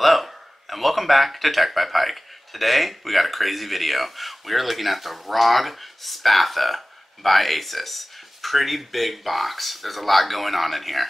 Hello, and welcome back to Tech by Pike. Today, we got a crazy video. We are looking at the ROG Spatha by Asus. Pretty big box. There's a lot going on in here.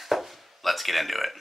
Let's get into it.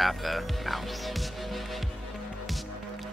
Spatha mouse.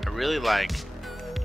I really like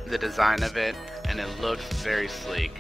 the design of it and it looks very sleek,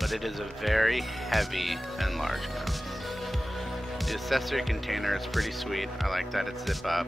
but it is a very heavy and large mouse. The accessory container is pretty sweet. I like that it's zip up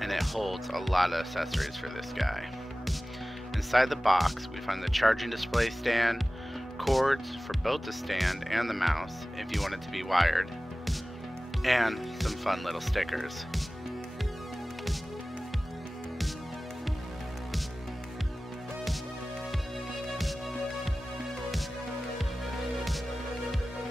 and it holds a lot of accessories for this guy. Inside the box we find the charging display stand, cords for both the stand and the mouse if you want it to be wired, and some fun little stickers.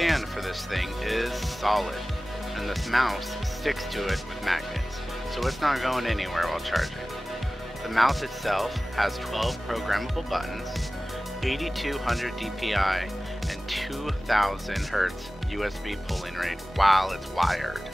Stand for this thing is solid, and this mouse sticks to it with magnets, so it's not going anywhere while charging. The mouse itself has 12 programmable buttons, 8200 DPI, and 2000 Hz USB polling rate while it's wired,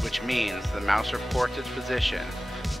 which means the mouse reports its position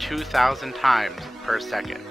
2000 times per second.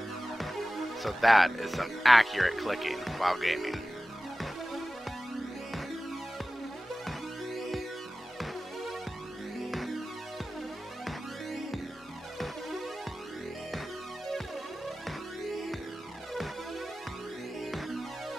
So that is some accurate clicking while gaming.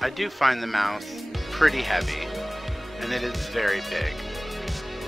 I do find the mouse pretty heavy, and it is very big.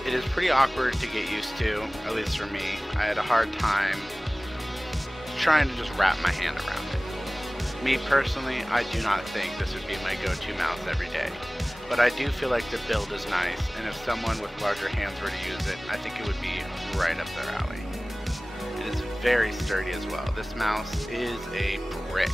It is pretty awkward to get used to, at least for me. I had a hard time trying to just wrap my hand around it. Me personally, I do not think this would be my go-to mouse every day. But I do feel like the build is nice, and if someone with larger hands were to use it, I think it would be right up their alley. It is very sturdy as well. This mouse is a brick.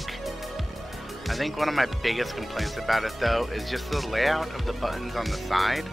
I think one of my biggest complaints about it though is just the layout of the buttons on the side.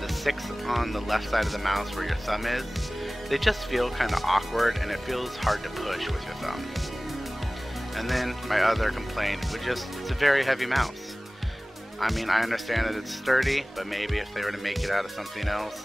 The six on the left side of the mouse where your thumb is, they just feel kind of awkward and it feels hard to push with your thumb. And then my other complaint would just, it's a very heavy mouse. I mean, I understand that it's sturdy, but maybe if they were to make it out of something else,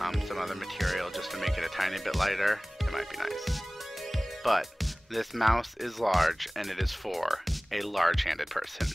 um, some other material just to make it a tiny bit lighter, it might be nice. But this mouse is large and it is for a large-handed person.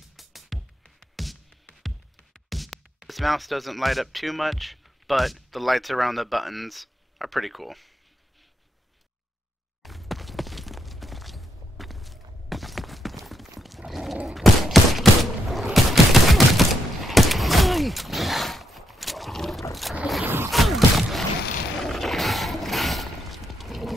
This mouse doesn't light up too much, but the lights around the buttons are pretty cool.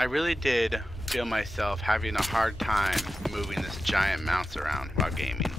I really did feel myself having a hard time moving this giant mouse around while gaming.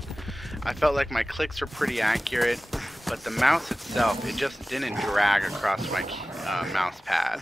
I felt like my clicks were pretty accurate, but the mouse itself, it just didn't drag across my uh, mouse pad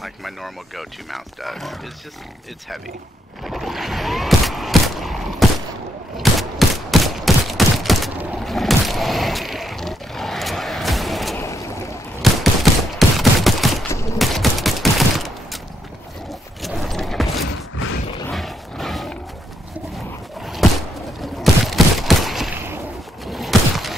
like my normal go-to mouse does. It's just, it's heavy.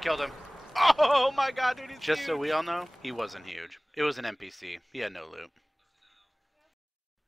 Killed him. Oh my god, dude, he's Just so we all know, he wasn't huge. It was an NPC. He had no loot.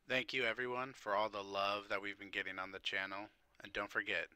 Thank you everyone for all the love that we've been getting on the channel. And don't forget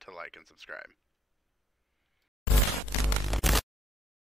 to like and subscribe.